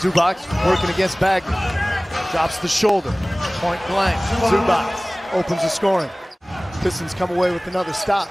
Zubac working against Bagley. Drops the shoulder. Point blank. Zubac opens the scoring. Pistons come away with another stop.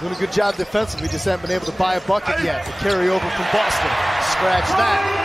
Doing a good job defensively, just haven't been able to buy a bucket yet. The carry over from Boston. Scratch that.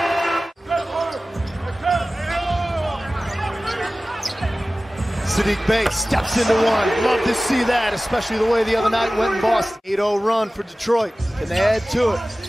Saddiq Bey steps into one. Love to see that, especially the way the other night went in Boston. 8-0 run for Detroit. Can they add to it?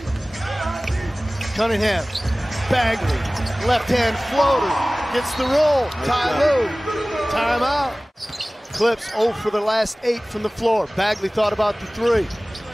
Cunningham, Bagley, left hand floater, gets the roll. Ty Lue, timeout. Clips 0 for the last eight from the floor. Bagley thought about the three.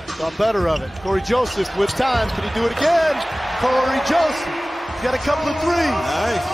Thought better of it. Cory Joseph with time. Can he do it again? Cory Joseph. He's got a couple of threes. Nice.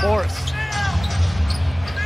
Morris.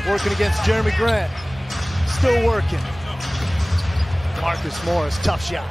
Working against Jerami Grant. Still working. Marcus Morris, tough shot.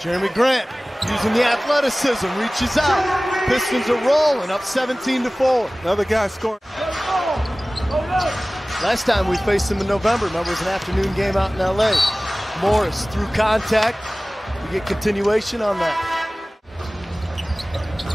Jerami Grant using the athleticism, reaches out. Pistons are rolling up 17 to 4. Another guy scoring. Last time we faced him in November, remember it was an afternoon game out in LA. Morris through contact. We get continuation on that.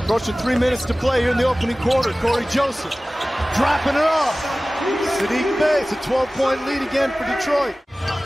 Approaching three minutes to play here in the opening quarter. Cory Joseph dropping it off. Saddiq Bey, it's a 12-point lead again for Detroit.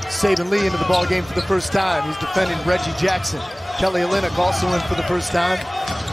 Saben Lee into the ball game for the first time. He's defending Reggie Jackson. Kelly Olynyk also in for the first time.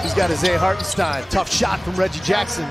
He's got Isaiah Hartenstein. Tough shot from Reggie Jackson.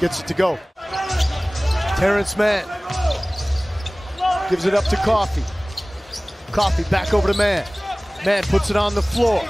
Gets it to go. Terance Mann gives it up to Coffey. Coffey back over to Mann. Mann puts it on the floor.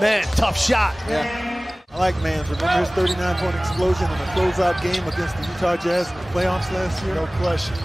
Mann, tough shot. Yeah. I like Mann. Remember his 39-point explosion in the closeout game against the Utah Jazz in the playoffs last year? No question.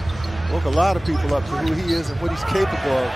Woke a lot of people up to who he is and what he's capable of.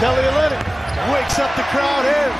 Kelly Olynyk wakes up the crowd here.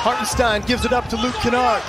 Hartenstein gives it up to Luke Kennard.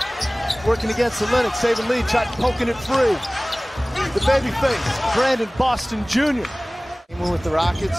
Working against the Olynyk. Saben Lee tried poking it free. The babyface, Brandon Boston Jr. Came in with the Rockets.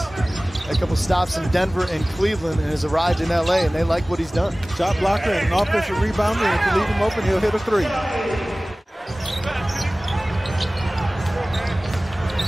A couple stops in Denver and Cleveland and has arrived in LA and they like what he's done. Shot blocker and an offensive rebounder. And if you leave him open, he'll hit a three.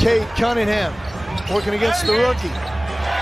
Cade Cunningham working against the rookie.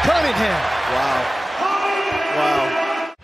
Cunningham. Wow. Wow.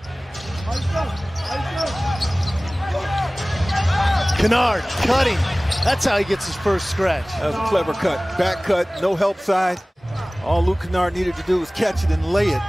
Kennard cutting. That's how he gets his first scratch. That was a clever cut. Back cut, no help side. All Luke Kennard needed to do was catch it and lay it.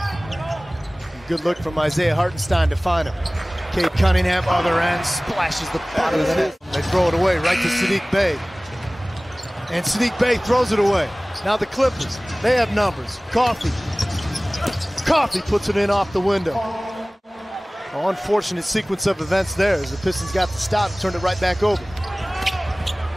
Good look from Isaiah Hartenstein to find him. Cade Cunningham, other end, splashes the bottom of the net. They throw it away right to Saddiq Bey. And Saddiq Bey throws it away. Now the Clippers, they have numbers. Coffey. Coffey puts it in off the window. Unfortunate sequence of events there as the Pistons got the stop, turned it right back over.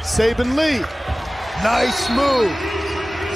Saben Lee. Nice move.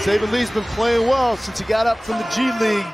Saben Lee's been playing well since he got up from the G League.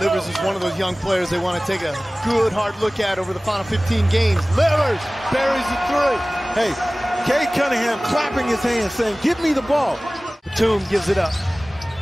Livers is one of those young players they want to take a good hard look at over the final 15 games. Livers buries the three. Hey, Cade Cunningham clapping his hands saying, give me the ball. Batum gives it up.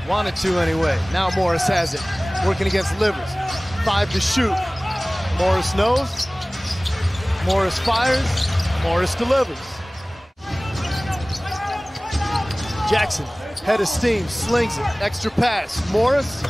Wanted to anyway. Now Morris has it. Working against Livers. Five to shoot. Morris knows. Morris fires. Morris delivers. Jackson, head of steam, slings it. Extra pass. Morris,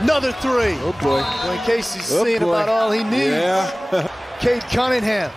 another three. Oh boy. Dwane Casey's Oh, seeing boy. about all he needs. Yeah. Cade Cunningham,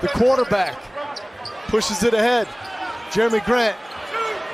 the quarterback, pushes it ahead. Jerami Grant,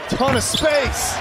ton of space.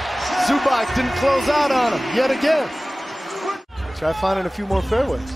Zubac didn't close out on him yet again. Try finding a few more fairways.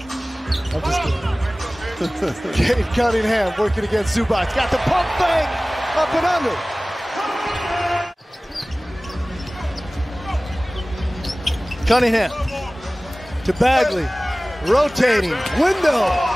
I'm just kidding. Cade Cunningham working against Zubac. Got the pump fake up and under. Cunningham to Bagley, rotating, window.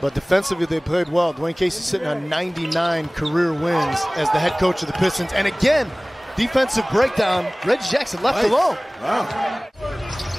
But defensively, they played well. Dwane Casey sitting on 99 career wins as the head coach of the Pistons. And again, defensive breakdown. Reggie Jackson left Nice. alone. Wow.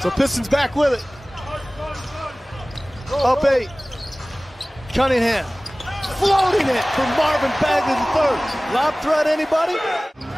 So Pistons back with it. Up eight. Cunningham floating it from Marvin Bagley the third. Lob threat, anybody?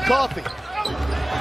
Coffey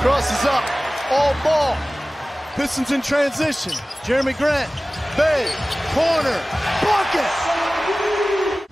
crosses up. All ball. Pistons in transition. Jerami Grant. Bey. Corner. Bucket.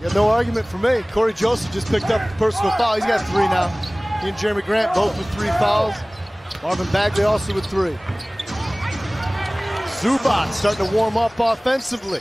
Have no argument for me. Cory Joseph just picked up a personal foul. He's got three now. He and Jerami Grant both with three fouls. Marvin Bagley also with three. Zubac starting to warm up offensively.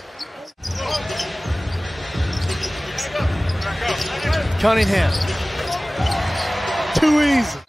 Cunningham. Too easy.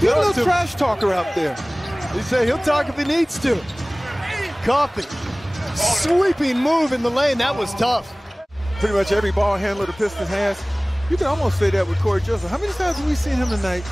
A little trash talker out there. He said he'll talk if he needs to. Coffey. Sweeping move in the lane. That was tough. Pretty much every ball handler the Pistons has. You can almost say that with Cory Joseph. How many times have we seen him tonight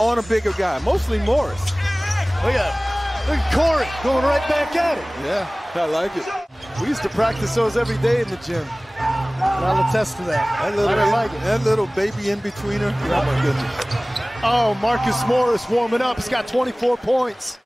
on a bigger guy? Mostly Morris. Oh, look at, look at Cory going right back at it. Yeah, I like it. We used to practice those every day in the gym. I'll attest to that. That little, I in, like it. that little baby in betweener. Oh my goodness. Oh, Marcus Morris warming up. He's got 24 points.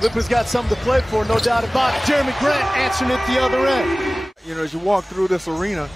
Clippers got something to play for, no doubt about it. Jerami Grant answering it the other end. You know, as you walk through this arena,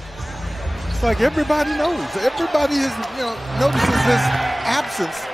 it's like everybody knows. Everybody is, you know, notices his absence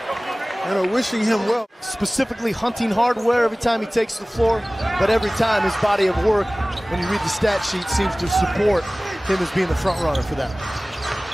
and are wishing him well. Specifically hunting hardware every time he takes the floor, but every time his body of work, when you read the stat sheet, seems to support him as being the front runner for that.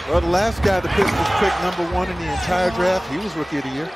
Well, the last guy the Pistons picked number one in the entire draft, he was rookie of the year.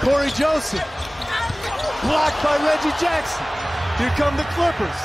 Cory Joseph, blocked by Reggie Jackson. Here come the Clippers.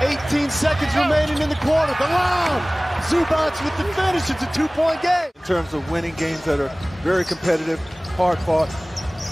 18 seconds remaining in the quarter. The lob. Zubac with the finish. It's a two-point game. In terms of winning games that are very competitive, hard fought,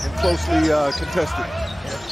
and closely uh, contested.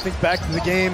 Think back to the game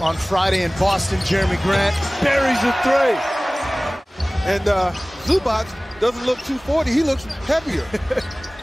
on Friday in Boston. Jerami Grant buries a three. And uh, Zubac doesn't look 240. He looks heavier.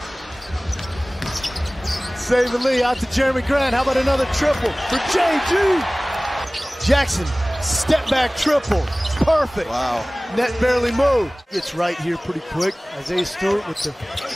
Saben Lee out to Jerami Grant. How about another triple for JG? Jackson, step back triple. Perfect. Wow. Net barely moved. It's right here pretty quick. Isaiah Stewart with the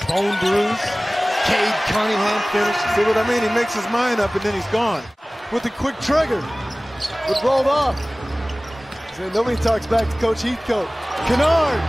bone bruise. Cade Cunningham finishes. See what I mean? He makes his mind up and then he's gone. with the quick trigger. It rolled off. Nobody talks back to Coach Heathcote. Kennard.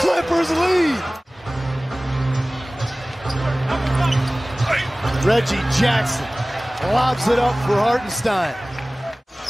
Clippers lead. Reggie Jackson lobs it up for Hartenstein.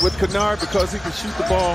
With Kennard, because he can shoot the ball,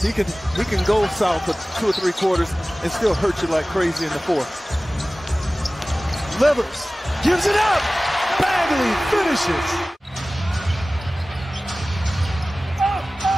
he can he can go south for two or three quarters and still hurt you like crazy in the fourth. Livers gives it up. Bagley finishes.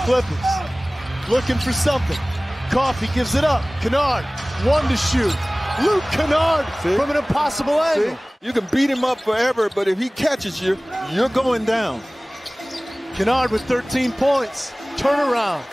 Clippers looking for something. Coffey gives it up. Kennard, one to shoot. Luke Kennard See? from an impossible See? You can beat him up forever, but if he catches you, you're going down. Kennard with 13 points. Turnaround.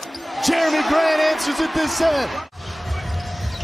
Jerami Grant answers at this end.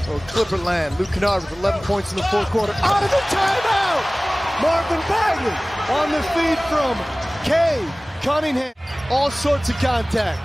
Oh, Clipperland. Luke Kennard with 11 points in the fourth quarter. Out of the timeout. Marvin Bagley on the feed from Cade Cunningham. All sorts of contact.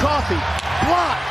Coffey. Blocked.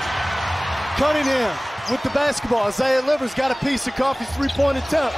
Cunningham with the basketball. Isaiah Livers got a piece of Coffey's three-point attempt.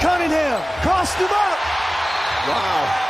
Cunningham crossed him up. Wow.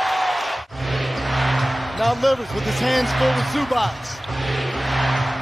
Now Livers with his hands full with Zubac.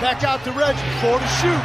Back out to Reggie. Four to shoot.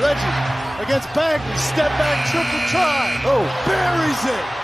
Reggie against Bagley. Step back triple try. Oh, buries it.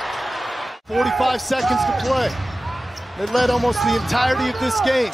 45 seconds to play. They led almost the entirety of this game.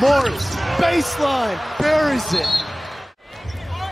Morris, baseline, buries it.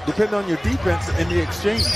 Depending on your defense and the exchange.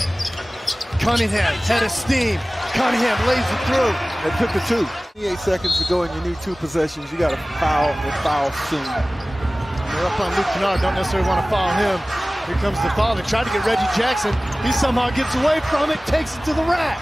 Cunningham, head of steam. Cunningham lays it through. and took the two. 28 seconds to go and you need two possessions. You got to foul and foul soon. They're up on Luke Kennard. Don't necessarily want to foul him. Here comes the foul. They tried to get Reggie Jackson. He somehow gets away from it, takes it to the rack.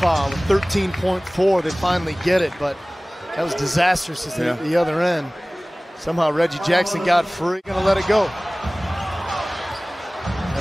Foul with 13.4. They finally get it, but that was disastrous at the, Yeah. the other end. Somehow Reggie Jackson got free. Gonna let it go.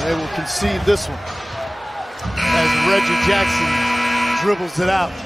They will concede this one. As Reggie Jackson dribbles it out.